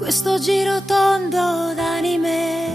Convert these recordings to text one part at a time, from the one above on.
questo giro tondo d'anime.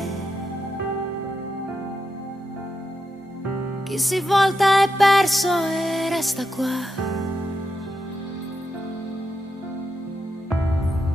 Chi si volta è perso e resta qua.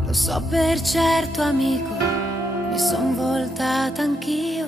Lo so per certo, amico, mi son voltata anch'io.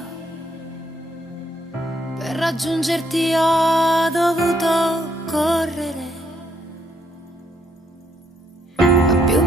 Per raggiungerti ho dovuto correre.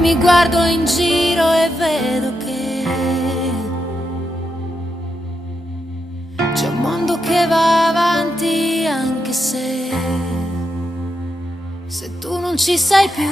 Mi guardo in giro e vedo che c'è un mondo che va avanti anche se se tu non ci sei più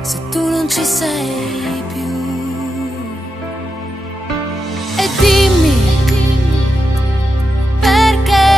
se tu non ci sei più. E dimmi perché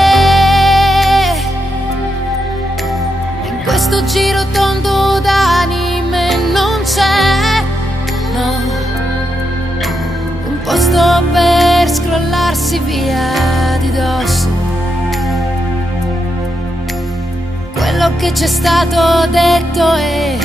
in questo giro tondo c'è, no, un posto per scrollarsi via di dosso. Quello che c'è stato detto è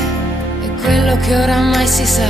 quello che oramai si sa,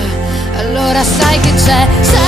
allora sai che c'è, sai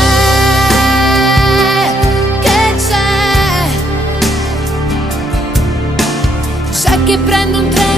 che c'è, sai che prendo un treno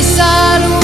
e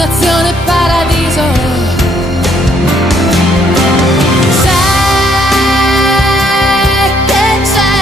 destinazione paradiso. Sai che c'è,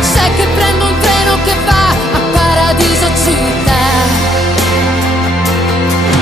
sai che prendo un treno che va a Paradiso città.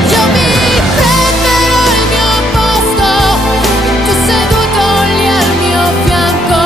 Io mi prenderò il mio posto, tu seduto lì al mio fianco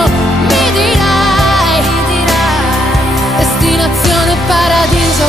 mi dirai, dirai, destinazione paradiso,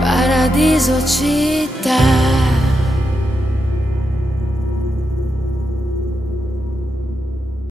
paradiso città.